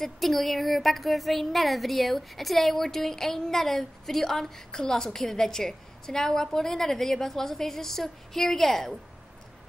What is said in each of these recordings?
it's a Dingo Gamer here back with another video and today we're doing another video on Colossal Cave Adventure. So now we're uploading another video about Colossal Phases, so here we go.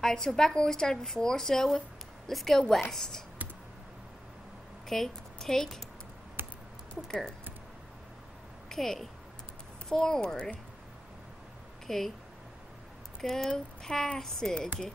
Alright, so back where we started before, so let's go west. Okay, take quicker. Okay, forward. Okay, go passage.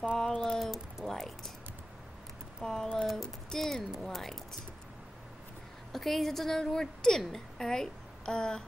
Follow light follow dim light. Okay, know the word dim, alright? Uh,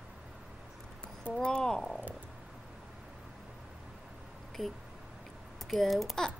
crawl. Okay, go up.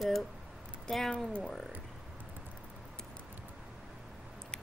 Go downward.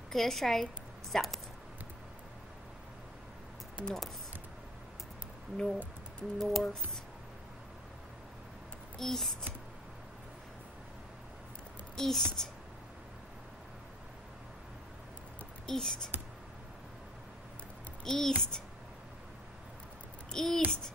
Okay, let's try south. North. No north. East east. East. East. East.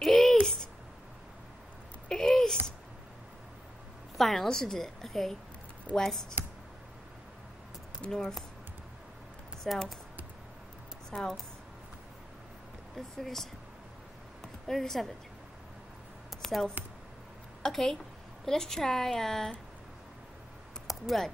East. East. Fine i'll listen to it okay? West. North. South. South. Figure seven south. Okay let's try uh run.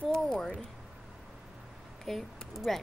Forward. Okay, run.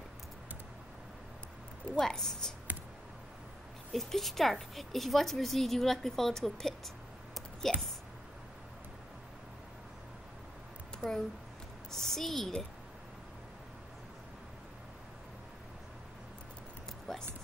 West. It's pitch dark. If you want to proceed, you will likely fall into a pit. Yes. Proceed. West.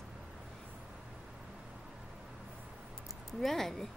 Run.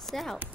South.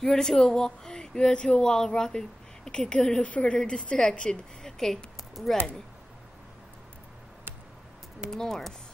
You run into a wall. You run into a wall of rock and can go no further this direction. Okay, run. North.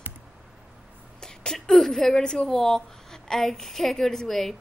Ooh, I run into a wall. I can't go this way.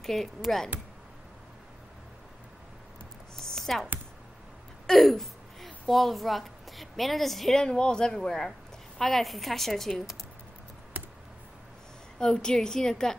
Okay, run. South. Oof! Wall of rock. Man, I'm just hitting walls everywhere. I got a concussion too. Oh dear, you see that gun?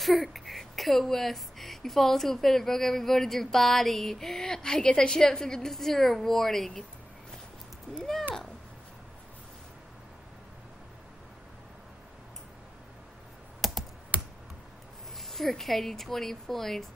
Frick, go west. You fall into a pit and broke every bone in your body. I guess I should have considered a warning. No. Frick, I need 20 points.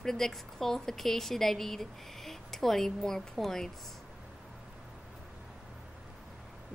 For the next qualification, I need 20 more points.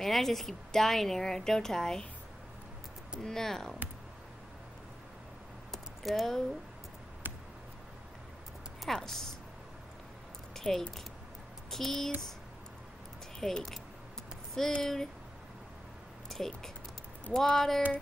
Man, I just keep dying there, don't I? No. Go. House. Take keys. Take food. Take water.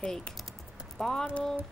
Take bottle.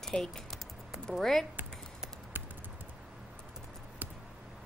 Take brick.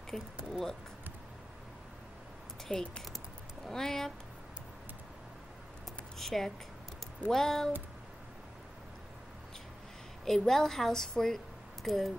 Okay, look take lamp, check well, a well house for go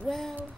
well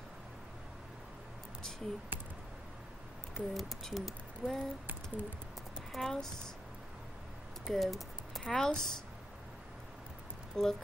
to go to well to house go house look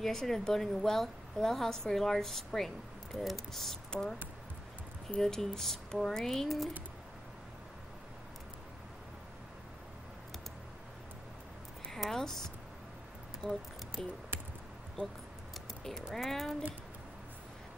you're of building a well a well house for a large spring go spur you go to spring. House. Look, look around.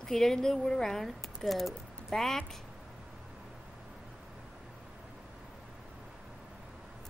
Okay, doesn't do the word around. Go back.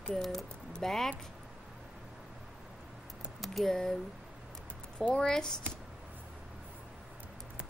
Go back. Go forest.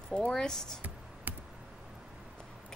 Forest.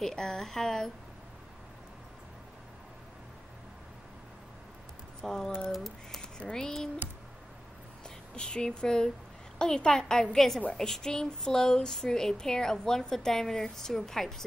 Okay, uh, hello. Follow stream. The stream flows. Okay, fine. Alright, we're getting somewhere. A stream flows through a pair of one foot diameter sewer pipes.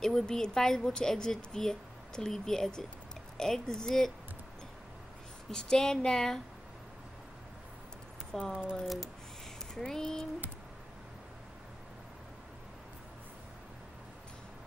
It would be advisable to exit via to leave via exit. Exit. You stand now. Follow stream.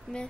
Meh.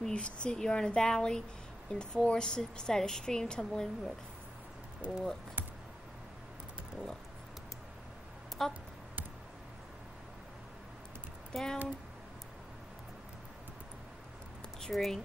you sit, you're in a valley, in the forest, beside a stream, tumbling brook. Look. Look. Up. Down. Drink.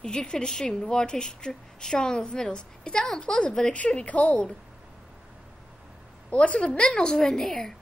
You drink from the stream. The water tastes str- strong with minerals. It's not unpleasant, but extremely cold. Well, what sort of minerals are in there?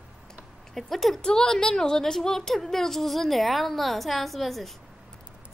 Like, what type? There's a lot of minerals in there. What type of minerals was in there? I don't know. Sounds the message.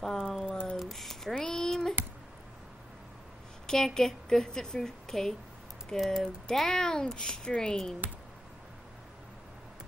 Follow stream. Can't get go through. Okay, go downstream.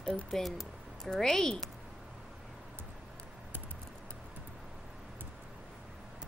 Open. Great.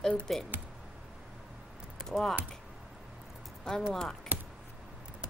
Open. Lock. Unlock.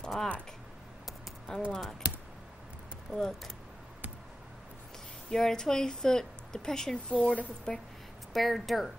Lock. Unlock. Look. You're at a 20 foot depression floored with bare, bare dirt.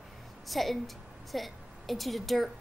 Set, in, set into the dirt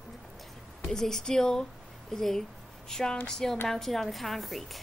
is a steel, is a strong steel mounted on the concrete.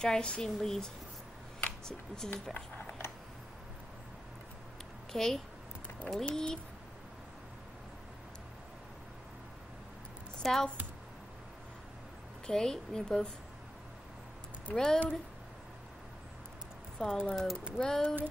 Dry steam leads into the depression. Okay, leave. South. Okay, they're both road. Follow road.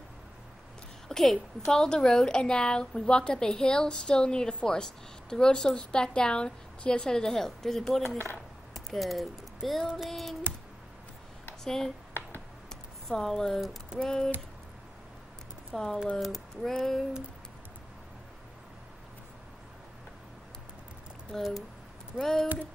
Okay, we followed the road and now we walked up a hill still near the forest. The road slopes back down to the other side of the hill. There's a building. Go building. Send. Follow road. Follow road. Follow road.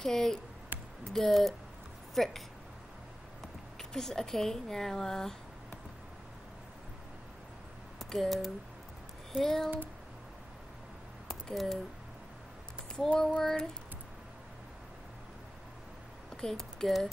Okay, the frick. Okay, now uh go hill, go forward. Okay, go.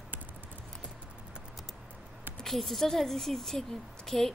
Okay, so sometimes it's easy to take you. Okay,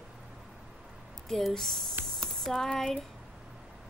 go side.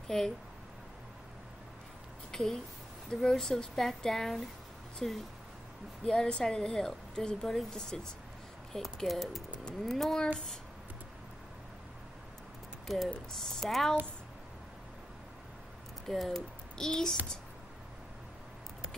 Okay. Okay, the road slopes back down to the other side of the hill. There's a building distance. Okay, go north. Go south. Go east.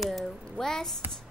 Go west.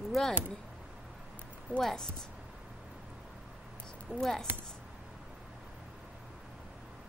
Run. West. West.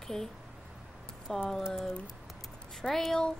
Okay. Follow trail.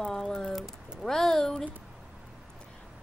Follow road.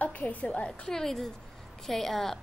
Okay, so uh, clearly the okay uh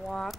walk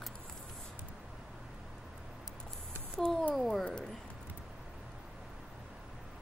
forward.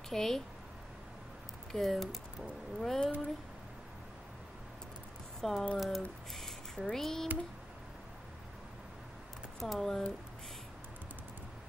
Okay. Go road. Follow stream. Follow.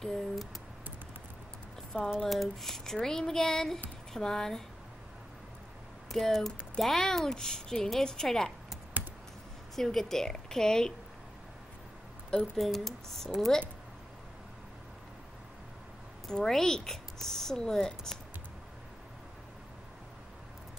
Go. Follow stream again. Come on. Go downstream. Let's try that. See if we get there. Okay. Open slit. Break slit.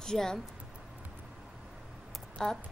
Jump. Up.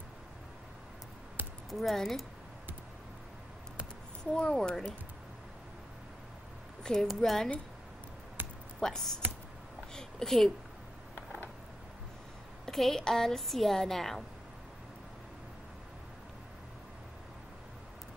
Run. Forward. Okay, run. West. Okay. Okay, uh, let's see uh, now.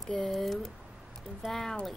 Go valley.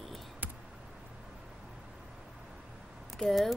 Go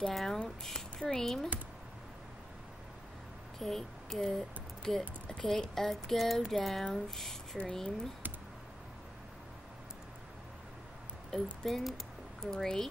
downstream. Okay, go, go, okay, uh, go downstream. Open, great.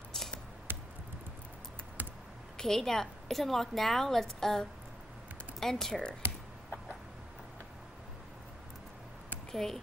Okay, now it's unlocked now. Let's uh enter. Okay.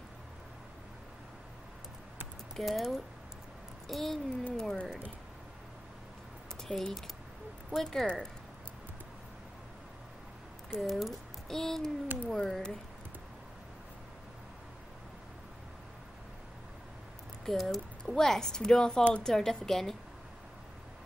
Go inward. Take wicker. Go inward. Go west. We don't want to fall to our death again.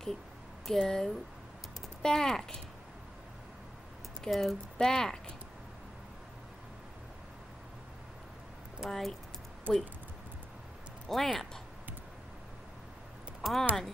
Okay, go back. Go back. Light, Wait. Lamp. On.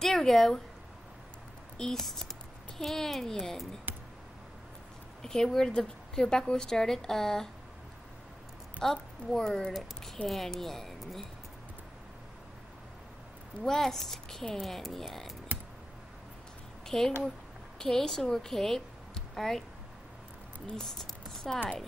There we go. East Canyon. Okay, we're the go back where we started. Uh, Upward Canyon. West Canyon. Okay, we're okay, so we're okay. Alright. East side.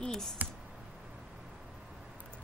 East.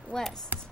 West.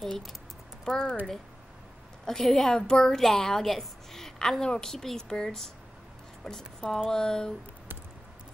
Take bird. Okay, we have a bird now, I guess. I don't know we're keeping these birds. What does it follow?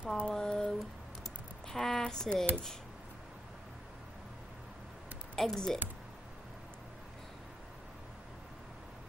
Follow. Passage. Exit.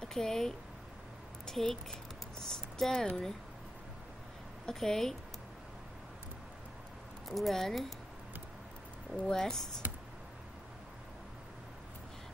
Okay. Take stone. Okay. Run. West.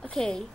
Okay.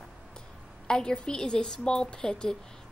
At your feet is a small pit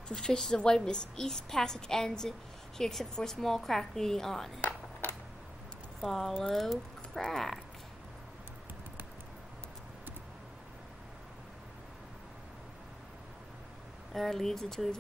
with traces of white mist. East passage ends here except for a small crack leading on. Follow crack. That leads into.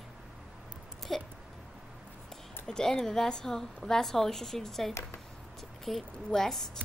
At the end of a vast hall, vast hall, we should say, okay, west,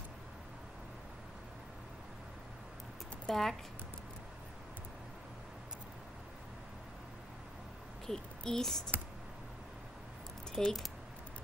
back, okay, east, take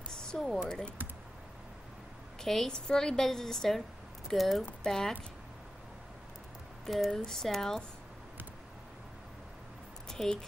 sword. Okay, it's fairly better than the stone. Go back, go south, take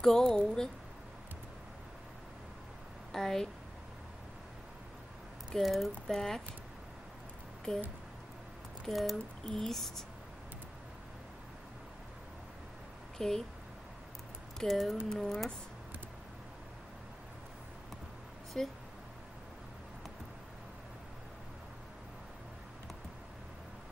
gold. Alright. Go back. Go go east. Okay. Go north.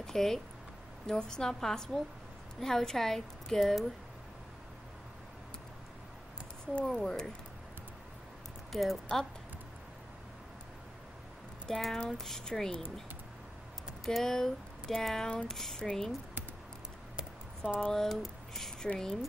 Okay. North is not possible. And how we try go forward. Go up, downstream. Go downstream. Follow stream.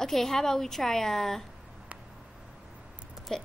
Okay, how about we try uh pit.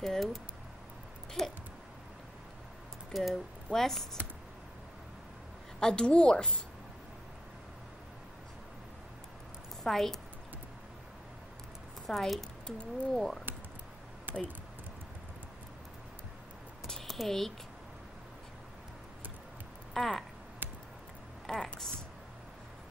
Go pit. Go west. A dwarf. Fight fight dwarf. Wait. Take axe. Axe.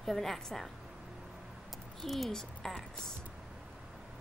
You have an axe now. Use axe.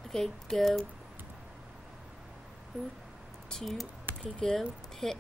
Okay, go. Two. Okay, go. Pit.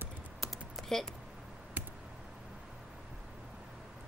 Pit.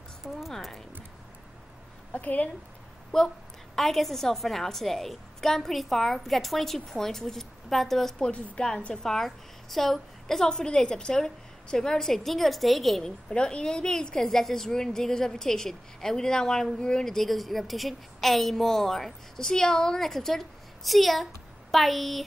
Climb. Okay then. Well, I guess that's all for now today. Gotten pretty far. We got 22 points, which is about the most points we've gotten so far. So that's all for today's episode. So remember to say Dingo stay gaming, but don't eat any babies because that just ruined Dingo's reputation, and we do not want to ruin Dingo's reputation anymore. So see y'all in the next episode. See ya. Bye.